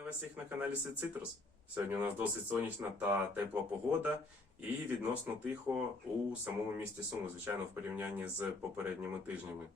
Вітаю вас всіх на каналі Сид Цитрус. Сьогодні у нас досить сонячна та тепла погода і відносно тихо у самому місті Суми, звичайно, в порівнянні з попередніми тижнями.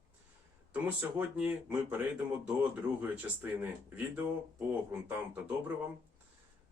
Тому сьогодні ми перейдемо до другої частини відео по ґрунтам та добривам.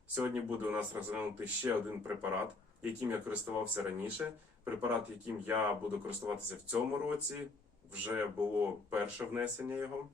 Сьогодні буде у нас розглянути ще один препарат, яким я користувався раніше. Препарат, яким я буду користуватися в цьому році, вже було перше внесення його.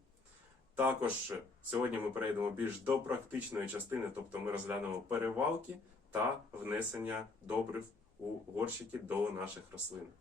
Також сьогодні ми перейдемо більш до практичної частини, тобто ми розглянемо перевалки та внесення добрив у горщики до наших рослинок.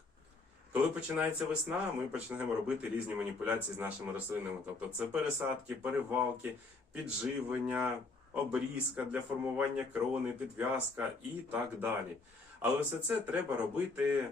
Коли починається весна, ми починаємо робити різні маніпуляції з нашими рослинами. Тобто це пересадки, перевалки, підживлення, обрізка для формування крони, підв'язка і так далі. Але все це треба робити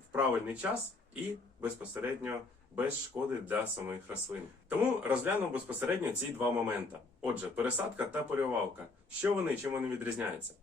в правильний час і безпосередньо без шкоди для самих рослин. Тому розглянемо безпосередньо ці два моменти. Отже, пересадка та перевалка. Що вони і чим вони відрізняються?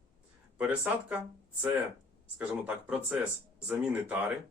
Пересадка це, скажімо так, процес заміни тари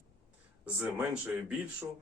з меншою більшу,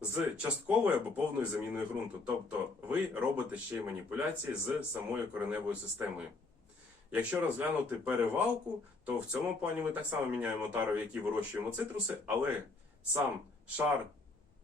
з частковою або повною заміною ґрунту. Тобто ви робите ще й маніпуляції з самою кореневою системою. Якщо розглянути перевалку, то в цьому плані ми так само міняємо тару, в якій вирощуємо цитруси, але сам шар,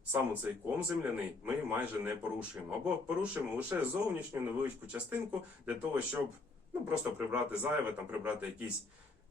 сам цей ком земляний ми майже не порушуємо. Або порушуємо лише зовнішню невеличку частинку для того, щоб ну, просто прибрати зайве, там, прибрати якісь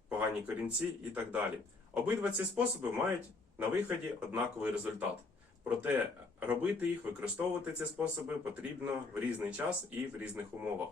погані корінці і так далі. Обидва ці способи мають на виході однаковий результат. Проте робити їх, використовувати ці способи потрібно в різний час і в різних умовах.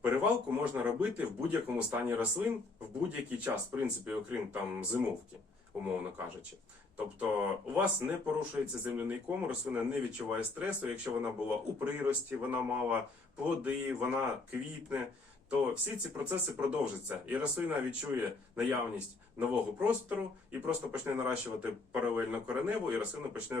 Перевалку можна робити в будь-якому стані рослин в будь-який час, в принципі, окрім там зимовки, умовно кажучи. Тобто у вас не порушується земляний ком, рослина не відчуває стресу. Якщо вона була у прирості, вона мала плоди, вона квітне, то всі ці процеси продовжаться, і рослина відчує наявність нового простору і просто почне наращувати паралельно кореневу, і рослина почне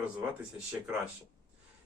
розвиватися ще краще.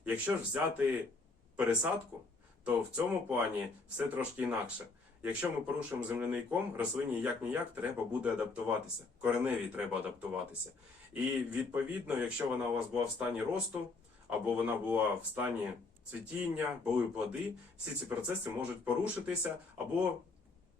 Якщо ж взяти пересадку, то в цьому плані все трошки інакше. Якщо ми порушуємо земляний ком, рослині як ніяк треба буде адаптуватися. Кореневій треба адаптуватися. І відповідно, якщо вона у вас була в стані росту, або вона була в стані цвітіння, були плоди, всі ці процеси можуть порушитися або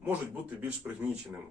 можуть бути більш пригніченими.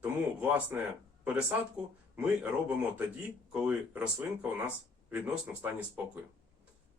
Тому, власне, пересадку ми робимо тоді, коли рослинка у нас відносно в стані спокою.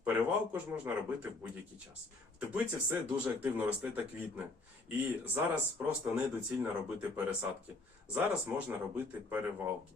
Перевалку ж можна робити в будь-який час. В теплиці все дуже активно росте та квітне. І зараз просто недоцільно робити пересадки. Зараз можна робити перевалки.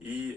І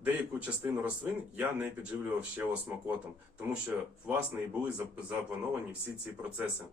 деяку частину рослин я не підживлював ще осмокотом, тому що, власне, і були заплановані всі ці процеси.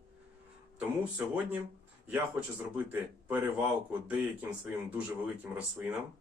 Тому сьогодні я хочу зробити перевалку деяким своїм дуже великим рослинам.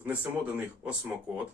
Внесемо до них осмокот.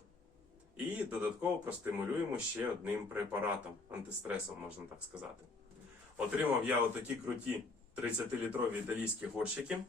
І додатково простимулюємо ще одним препаратом, антистресом, можна так сказати. Отримав я отакі круті 30-літрові італійські горщики.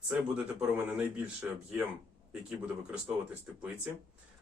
Це буде тепер у мене найбільший об'єм, який буде використовуватись в теплиці.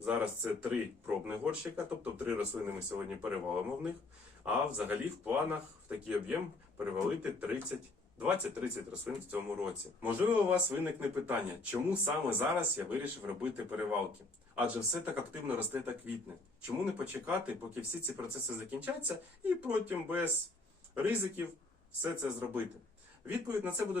Зараз це три пробних горщика, тобто три рослини ми сьогодні перевалимо в них. А взагалі в планах в такий об'єм перевалити 30 20-30 рослин в цьому році. Можливо, у вас виникне питання, чому саме зараз я вирішив робити перевалки? Адже все так активно росте та квітне. Чому не почекати, поки всі ці процеси закінчаться, і потім без ризиків все це зробити? Відповідь на це буде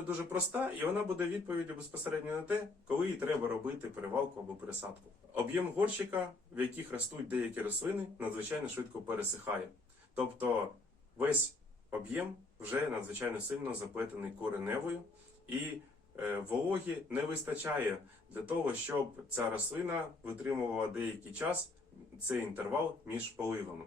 дуже проста, і вона буде відповіддю безпосередньо на те, коли і треба робити перевалку або пересадку. Об'єм горщика, в яких ростуть деякі рослини, надзвичайно швидко пересихає. Тобто весь об'єм вже надзвичайно сильно заплетений кореневою, і е, вологі не вистачає для того, щоб ця рослина витримувала деякий час цей інтервал між поливами.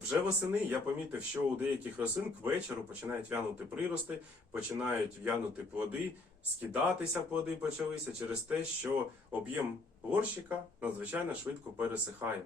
Вже восени я помітив, що у деяких рослин к вечору починають вянути прирости, починають в'янути плоди, скидатися плоди почалися через те, що об'єм горщика надзвичайно швидко пересихає.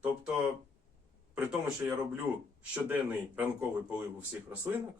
Тобто, при тому, що я роблю щоденний ранковий полив у всіх рослинах,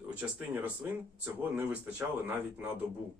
у частині рослин цього не вистачало навіть на добу.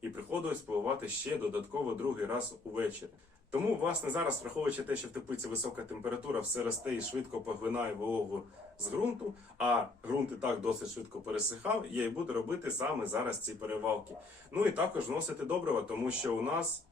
І приходилось поливати ще додатково другий раз увечері. Тому, власне, зараз, враховуючи те, що в теплиці висока температура, все росте і швидко поглинає вологу з ґрунту, а ґрунт і так досить швидко пересихав, я і буду робити саме зараз ці перевалки. Ну і також вносити добрива, тому що у нас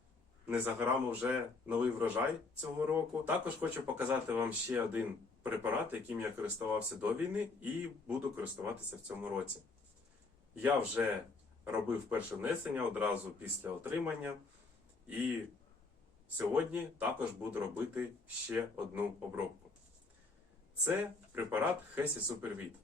не за горами вже новий врожай цього року. Також хочу показати вам ще один препарат, яким я користувався до війни, і буду користуватися в цьому році. Я вже робив перше внесення одразу після отримання, і сьогодні також буду робити ще одну обробку. Це препарат Хесі Супервіт.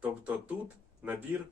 Тобто тут набір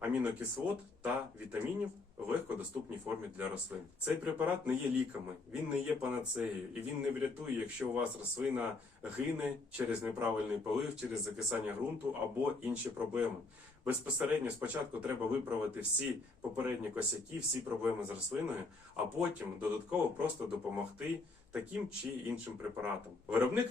амінокислот та вітамінів в легкодоступній формі для рослин. Цей препарат не є ліками, він не є панацеєю і він не врятує, якщо у вас рослина гине через неправильний полив, через закисання ґрунту або інші проблеми. Безпосередньо спочатку треба виправити всі попередні косяки, всі проблеми з рослиною, а потім додатково просто допомогти таким чи іншим препаратам. Виробник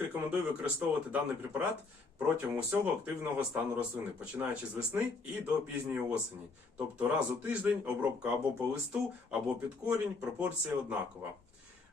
рекомендує використовувати даний препарат протягом усього активного стану рослини, починаючи з весни і до пізньої осені. Тобто раз у тиждень обробка або по листу, або під корінь, пропорція однакова.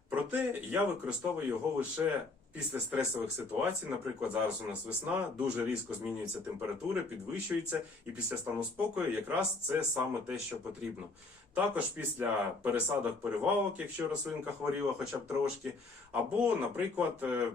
Проте я використовую його лише після стресових ситуацій. Наприклад, зараз у нас весна, дуже різко змінюються температури, підвищуються, і після стану спокою якраз це саме те, що потрібно. Також після пересадок перевалок, якщо рослинка хворіла хоча б трошки, або, наприклад, е,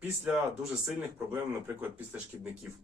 після дуже сильних проблем, наприклад, після шкідників.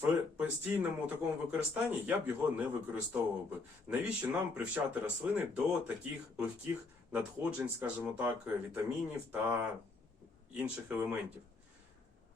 В постійному такому використанні я б його не використовував би. Навіщо нам привчати рослини до таких легких надходжень, скажімо так, вітамінів та інших елементів?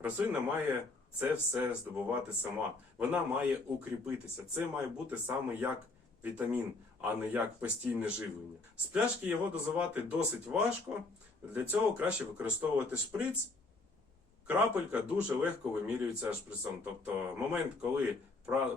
Рослина має це все здобувати сама. Вона має укріпитися. Це має бути саме як вітамін, а не як постійне живлення. З пляшки його дозувати досить важко. Для цього краще використовувати шприц. Крапелька дуже легко вимірюється шприцом. Тобто момент, коли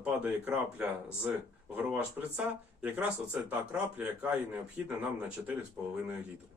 падає крапля з горова шприца, якраз оце та крапля, яка і необхідна нам на 4,5 літри.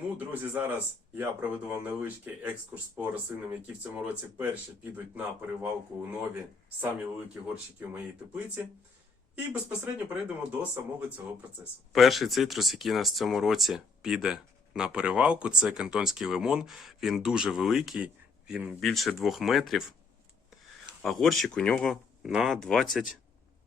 Тому, друзі, зараз я проведу вам невеличкий екскурс по рослинам, які в цьому році перші підуть на перевалку у нові самі великі горщики в моїй теплиці. І безпосередньо перейдемо до самого цього процесу. Перший цитрус, який нас в цьому році піде на перевалку, це кантонський лимон. Він дуже великий, він більше двох метрів. А горщик у нього на 20,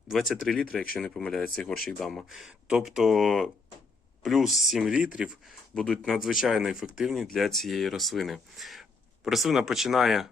23 літри, якщо не помиляюся, цей горщик дама. Тобто плюс 7 літрів будуть надзвичайно ефективні для цієї рослини. Рослина починає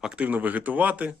активно вегетувати,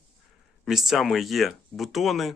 місцями є бутони.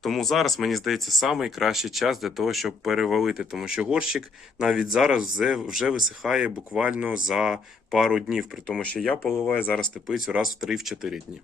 Тому зараз, мені здається, найкращий час для того, щоб перевалити, тому що горщик навіть зараз вже, висихає буквально за пару днів, при тому, що я поливаю зараз теплицю раз в 3-4 дні.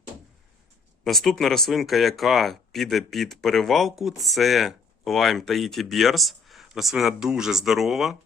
Наступна рослинка, яка піде під перевалку, це Lime Tahiti Bears. Рослина дуже здорова,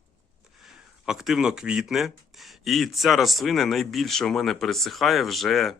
активно квітне. І ця рослина найбільше у мене пересихає вже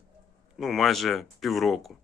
ну, майже півроку.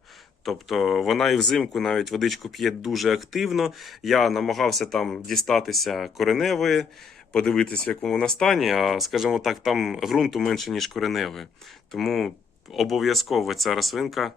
Тобто вона і взимку навіть водичку п'є дуже активно. Я намагався там дістатися кореневої, подивитися, в якому вона стані, а скажімо так, там ґрунту менше, ніж кореневої. Тому обов'язково ця рослинка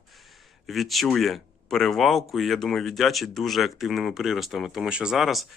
відчує перевалку, і я думаю, віддячить дуже активними приростами. Тому що зараз,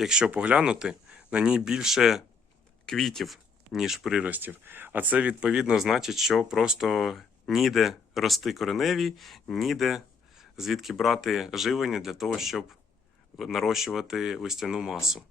якщо поглянути, на ній більше квітів, ніж приростів. А це відповідно значить, що просто ніде рости кореневі, ніде звідки брати живлення для того, щоб нарощувати листяну масу.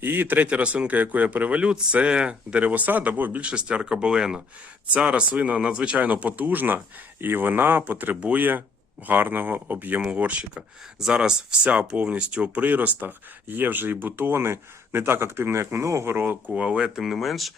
І третя рослинка, яку я перевалю, це деревосад або в більшості аркаболена. Ця рослина надзвичайно потужна і вона потребує гарного об'єму горщика. Зараз вся повністю у приростах, є вже і бутони, не так активно, як минулого року, але тим не менш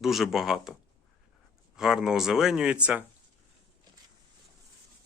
дуже багато. Гарно озеленюється.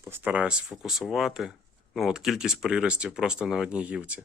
Постараюсь фокусувати. Ну, от кількість приростів просто на одній гілці.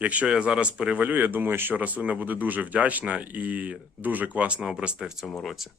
Якщо я зараз перевалю, я думаю, що рослина буде дуже вдячна і дуже класно обросте в цьому році.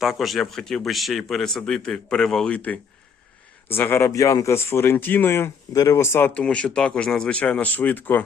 Також я б хотів би ще й пересадити, перевалити загараб'янка з Флорентіною деревосад, тому що також надзвичайно швидко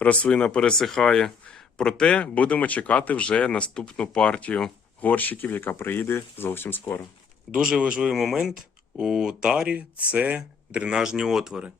рослина пересихає. Проте будемо чекати вже наступну партію горщиків, яка приїде зовсім скоро. Дуже важливий момент у тарі це дренажні отвори.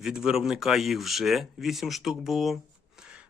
Від виробника їх вже 8 штук було.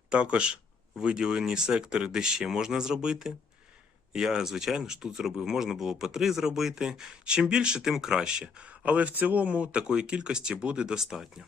Також виділені сектори, де ще можна зробити. Я, звичайно ж, тут зробив. Можна було по три зробити. Чим більше, тим краще. Але в цілому такої кількості буде достатньо.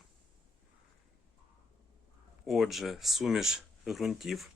Отже, суміш ґрунтів.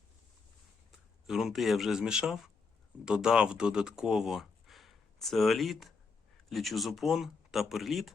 Грунти я вже змішав, додав додатково цеоліт, лічузупон та перліт.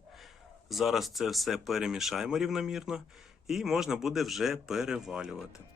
Зараз це все перемішаємо рівномірно і можна буде вже перевалювати.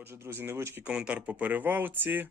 Отже, друзі, невеличкий коментар по перевалці.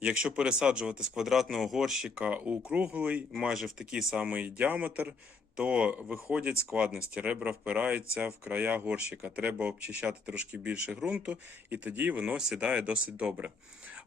Якщо пересаджувати з квадратного горщика у круглий, майже в такий самий діаметр, то виходять складності. Ребра впираються в края горщика. Треба обчищати трошки більше ґрунту, і тоді воно сідає досить добре.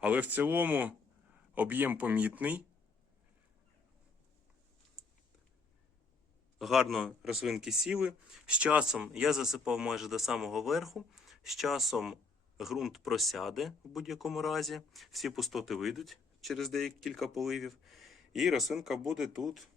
Але в цілому об'єм помітний. Гарно рослинки сіли. З часом я засипав майже до самого верху. З часом ґрунт просяде в будь-якому разі. Всі пустоти вийдуть через деякі кілька поливів. І рослинка буде тут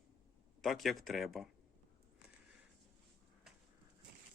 так, як треба.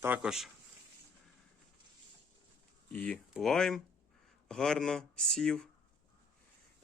Також і лайм гарно сів,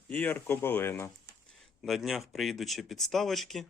і аркобалена. На днях приїдуть підставочки,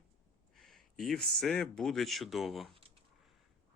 і все буде чудово.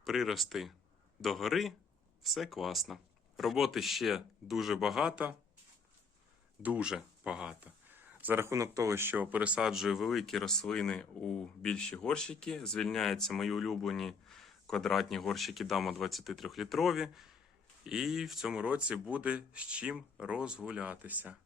Прирости догори, все класно. Роботи ще дуже багато. Дуже багато. За рахунок того, що пересаджую великі рослини у більші горщики, звільняються мої улюблені квадратні горщики Дама 23-літрові. І в цьому році буде з чим розгулятися.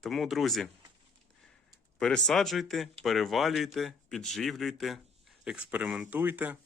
Тому, друзі, пересаджуйте, перевалюйте, підживлюйте, експериментуйте.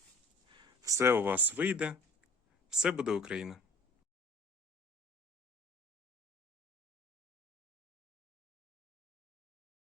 Все у вас вийде, все буде Україна.